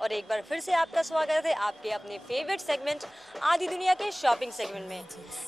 और एक बार फिर से आपका स्वागत है आपके अपने फेवरेट सेगमेंट आधी दुनिया के शॉपिंग सेगमेंट में।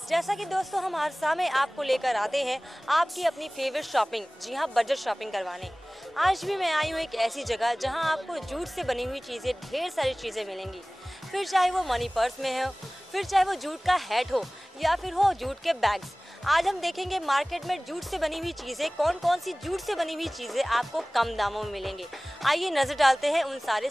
जैसा कि दोस्तों, हम हर समय आपको लेकर आते हैं आपकी अपनी फेवरेट शॉपिंग जी हाँ बजट शॉपिंग करवाने। आज भी मैं आई हूँ एक ऐसी जगह जहाँ आपको जूट से बनी हुई चीज़ें, ढेर सारी चीज़ें मिलेंगी। फिर चाहे वो मनी पर्स में हो फिर चाहे वो जूट का हैट हो या फिर हो जूट के बैग्स आज हम देखेंगे मार्केट में जूट से बनी हुई चीज़ें कौन कौन सी जूट से बनी हुई चीज़ें आपको कम दामों में मिलेंगे। आइए नज़र डालते हैं उन सारे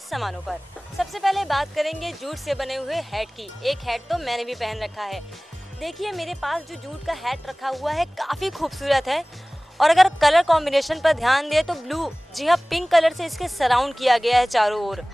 सामानों पर। सबसे पहले बात करेंगे जूट से बने हुए हैट की। एक हैट तो मैंने भी पहन रखा है। देखिए, मेरे पास जो जूट का हैट रखा हुआ है, काफ़ी खूबसूरत है। और अगर कलर कॉम्बिनेशन पर ध्यान दें तो ब्लू जी हाँ पिंक कलर से इसके सराउंड किया गया है चारों ओर।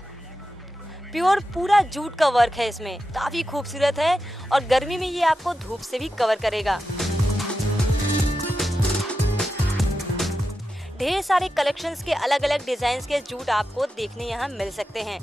प्योर पूरा जूट का वर्क है इसमें। काफ़ी खूबसूरत है और गर्मी में ये आपको धूप से भी कवर करेगा। ढेर सारे कलेक्शंस के अलग अलग डिज़ाइन के जूट आपको देखने यहाँ मिल सकते हैं।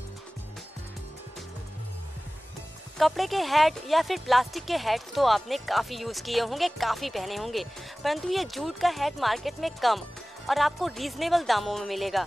कपड़े के हैट या फिर प्लास्टिक के हैट तो आपने काफ़ी यूज़ किए होंगे, काफ़ी पहने होंगे। परंतु ये जूट का हैट मार्केट में कम और आपको रीजनेबल दामों में मिलेगा।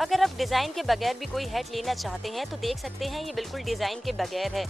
अगर आप डिज़ाइन के बगैर भी कोई हेट लेना चाहते हैं तो देख सकते हैं ये बिल्कुल डिज़ाइन के बगैर है।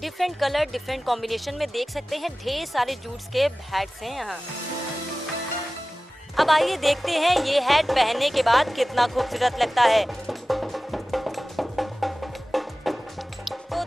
डिफरेंट कलर डिफरेंट कॉम्बिनेशन में देख सकते हैं, ढेर सारे जूट्स के हैट्स हैं यहाँ। अब आइए देखते हैं ये हैट पहनने के बाद कितना खूबसूरत लगता है।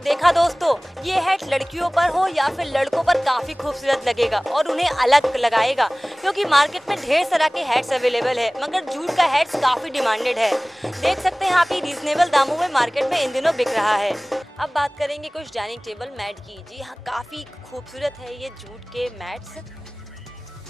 देखा दोस्तों, ये हैट लड़कियों पर हो या फिर लड़कों पर काफ़ी खूबसूरत लगेगा और उन्हें अलग लगाएगा, क्योंकि मार्केट में ढेर सारा के हैट्स अवेलेबल है, मगर जूट का हैट्स काफ़ी डिमांडेड है। देख सकते हैं आप ही रीजनेबल दामों में मार्केट में इन दिनों बिक रहा है। अब बात करेंगे कुछ डाइनिंग टेबल मैट की। जी हाँ काफ़ी खूबसूरत है ये जूट के मैट्स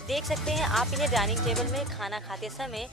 देख सकते हैं आप इन्हें डाइनिंग टेबल में खाना खाते समय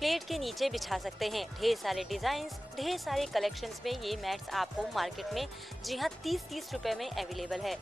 प्लेट के नीचे बिछा सकते हैं। ढेर सारे डिज़ाइन ढेर सारे कलेक्शन में ये मैट्स आपको मार्केट में जी हाँ तीस तीस रुपये में अवेलेबल है।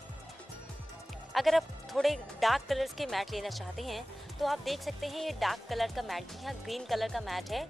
अगर आप थोड़े डार्क कलर्स के मैट लेना चाहते हैं तो आप देख सकते हैं ये डार्क कलर का मैट, जी हाँ ग्रीन कलर का मैट है।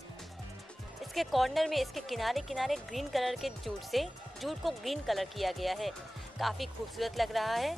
इसके कॉर्नर में, इसके किनारे किनारे ग्रीन कलर के जूट से, जूट को ग्रीन कलर किया गया है। काफ़ी खूबसूरत लग रहा है।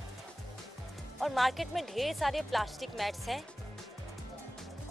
और मार्केट में ढेर सारे प्लास्टिक मैट्स हैं।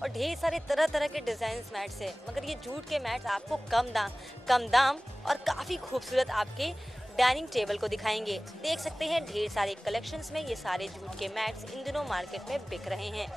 और ढेर सारे तरह तरह के डिज़ाइन मैट्स है, मगर ये जूट के मैट्स आपको कम दाम कम दाम और काफ़ी खूबसूरत आपके डाइनिंग टेबल को दिखाएँगे। देख सकते हैं, ढेर सारे कलेक्शंस में ये सारे जूट के मैट्स इन दिनों मार्केट में बिक रहे हैं।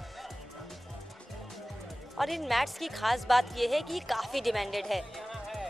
और इन मैट्स की खास बात यह है कि ये काफ़ी डिमांडेड है।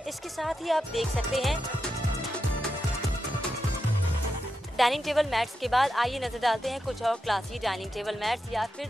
इसके साथ ही आप देख सकते हैं डाइनिंग टेबल मैट्स के बाद आइए नज़र डालते हैं कुछ और क्लासी डाइनिंग टेबल मैट्स या फिर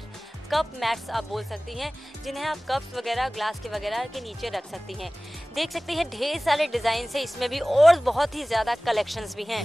कप मैट्स आप बोल सकती हैं, जिन्हें आप कप्स वगैरह, ग्लास के वगैरह के नीचे रख सकती हैं। देख सकते हैं, ढेर सारे डिज़ाइन है इसमें भी और बहुत ही ज़्यादा कलेक्शंस भी हैं।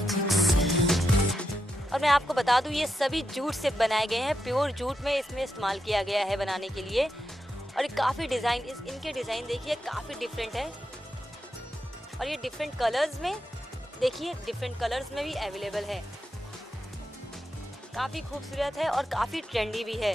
और मैं आपको बता दूँ, ये सभी जूट से बनाए गए हैं। प्योर जूट में इसमें इस्तेमाल किया गया है बनाने के लिए। और काफ़ी डिज़ाइन, इस, इनके डिज़ाइन देखिए, काफ़ी डिफरेंट है। और ये डिफरेंट कलर्स में, देखिए, डिफरेंट कलर्स में भी अवेलेबल है। काफ़ी खूबसूरत है और काफ़ी ट्रेंडी भी है।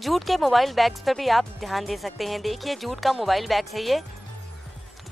जूट के मोबाइल बैग्स पर भी आप ध्यान दे सकते हैं। देखिए, जूट का मोबाइल बैग्स है ये।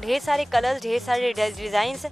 ढेर सारे कलर्स, ढेर सारे डिज़ाइंस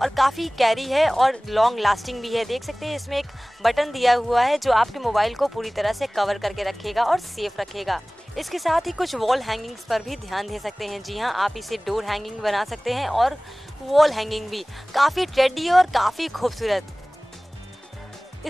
और काफ़ी कैरी है और लॉन्ग लास्टिंग भी है। देख सकते हैं, इसमें एक बटन दिया हुआ है जो आपके मोबाइल को पूरी तरह से कवर करके रखेगा और सेफ़ रखेगा। इसके साथ ही कुछ वॉल हैंगिंग्स पर भी ध्यान दे सकते हैं। जी हाँ आप इसे डोर हैंगिंग बना सकते हैं और वॉल हैंगिंग भी। काफ़ी ट्रेडी और काफ़ी खूबसूरत।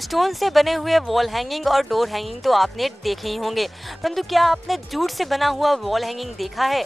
स्टोन से बने हुए वॉल हैंगिंग और डोर हैंगिंग तो आपने देखे ही होंगे। परंतु क्या आपने जूट से बना हुआ वॉल हैंगिंग देखा है?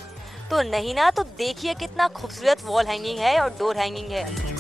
तो नहीं ना तो देखिए कितना खूबसूरत वॉल हैंगिंग है और डोर हैंगिंग है।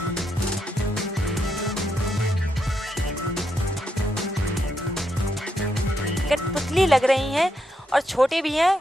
पुतली लग रही हैं और छोटे भी हैं,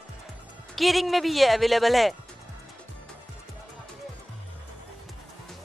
कीरिंग में भी ये अवेलेबल है।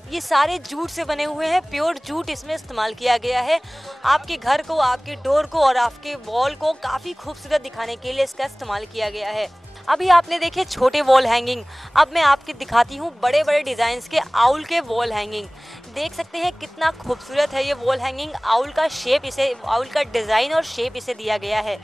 ये सारे जूट से बने हुए हैं। प्योर जूट इसमें इस्तेमाल किया गया है। आपके घर को, आपके डोर को और आपके वॉल को काफ़ी खूबसूरत दिखाने के लिए इसका इस्तेमाल किया गया है। अभी आपने देखे छोटे वॉल हैंगिंग। अब मैं आपके दिखाती हूँ बड़े बड़े डिज़ाइन के आउल के वॉल हैंगिंग। देख सकते हैं कितना खूबसूरत है ये वॉल हैंगिंग। आउल का शेप इसे, आउल का डिज़ाइन और शेप इसे दिया गया है।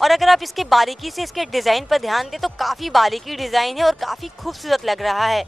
और अगर आप इसके बारीकी से इसके डिज़ाइन पर ध्यान दें तो काफ़ी बारीकी डिज़ाइन है और काफ़ी खूबसूरत लग रहा है।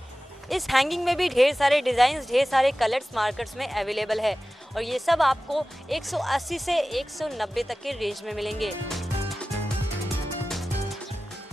इस हैंगिंग में भी ढेर सारे डिज़ाइन ढेर सारे कलर्स मार्केट्स में अवेलेबल है। और ये सब आपको 180 से 190 तक के रेंज में मिलेंगे।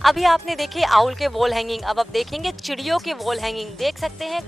अभी आपने देखे आउल के वॉल हैंगिंग अब आप देखेंगे चिड़ियों के वॉल हैंगिंग देख सकते हैं,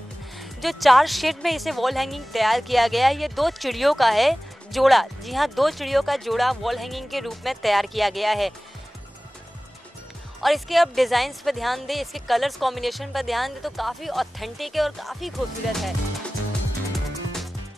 जो चार शेड में इसे वॉल हैंगिंग तैयार किया गया है। ये दो चिड़ियों का है जोड़ा। जी हाँ दो चिड़ियों का जोड़ा वॉल हैंगिंग के रूप में तैयार किया गया है। और इसके अब डिज़ाइंस पर ध्यान दें, इसके कलर्स कॉम्बिनेशन पर ध्यान दें तो काफ़ी ऑथेंटिक है और काफ़ी खूबसूरत है।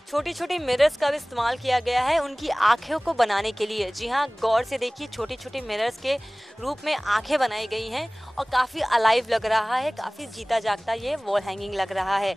छोटी छोटी मिरर्स का भी इस्तेमाल किया गया है उनकी आँखों को बनाने के लिए। जी हाँ गौर से देखिए छोटी छोटी मिरर्स के रूप में आँखें बनाई गई हैं और काफ़ी अलाइव लग रहा है, काफ़ी जीता जागता ये वॉल हैंगिंग लग रहा है।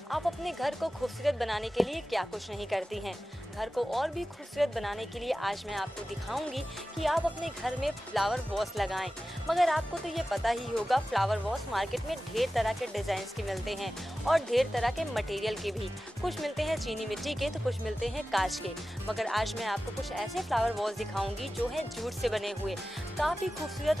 आप अपने घर को खूबसूरत बनाने के लिए क्या कुछ नहीं करती हैं? घर को और भी खूबसूरत बनाने के लिए आज मैं आपको दिखाऊँगी कि आप अपने घर में फ्लावर वॉस लगाएँ। मगर आपको तो ये पता ही होगा फ्लावर वॉस मार्केट में ढेर तरह के डिज़ाइंस के मिलते हैं और ढेर तरह के मटेरियल के भी। कुछ मिलते हैं चीनी मिट्टी के तो कुछ मिलते हैं कांच के। मगर आज मैं आपको कुछ ऐसे फ्लावर वॉस दिखाऊँगी जो है जूट से बने हुए, काफ़ी खूबसूरत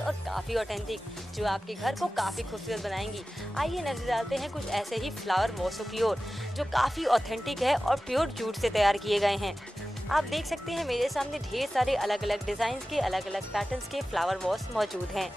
और काफ़ी ऑथेंटिक जो आपके घर को काफ़ी खूबसूरत बनाएँगी। आइए नज़र डालते हैं कुछ ऐसे ही फ्लावर वॉसों की ओर, जो काफ़ी ऑथेंटिक है और प्योर जूट से तैयार किए गए हैं। आप देख सकते हैं, मेरे सामने ढेर सारे अलग अलग डिज़ाइन के अलग अलग पैटर्न्स के फ्लावर वॉस मौजूद हैं।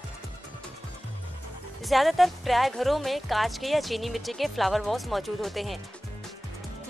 ज़्यादातर प्राय घरों में कांच के या चीनी मिट्टी के फ्लावर वॉस मौजूद होते हैं,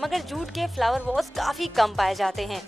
मगर जूट के फ्लावर वॉस काफ़ी कम पाए जाते हैं।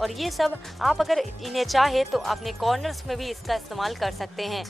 और ये सब आप अगर इन्हें चाहे तो अपने कॉर्नर्स में भी इसका इस्तेमाल कर सकते हैं,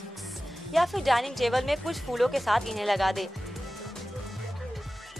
या फिर डाइनिंग टेबल में कुछ फूलों के साथ इन्हें लगा दें।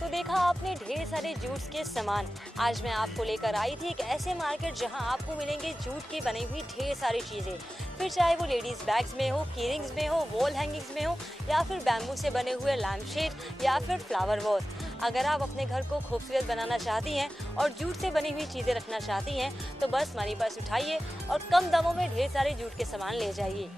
तो देखा आपने ढेर सारे जूट्स के सामान। आज मैं आपको लेकर आई थी एक ऐसे मार्केट जहाँ आपको मिलेंगे जूट की बनी हुई ढेर सारी चीज़ें। फिर चाहे वो लेडीज़ बैग्स में हो, कीरिंग्स में हो, वॉल हैंगिंग्स में हो, या फिर बैम्बू से बने हुए लैम्पशेड, या फिर फ्लावर वॉस अगर आप अपने घर को खूबसूरत बनाना चाहती हैं और जूट से बनी हुई चीज़ें रखना चाहती हैं तो बस मनी पर्स उठाइए और कम दामों में ढेर सारे जूट के सामान ले जाइए।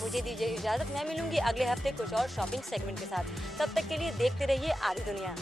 मुझे दीजिए इजाज़त, मैं मिलूँगी अगले हफ़्ते कुछ और शॉपिंग सेगमेंट के साथ। तब तक के लिए देखते रहिए आरी दुनिया।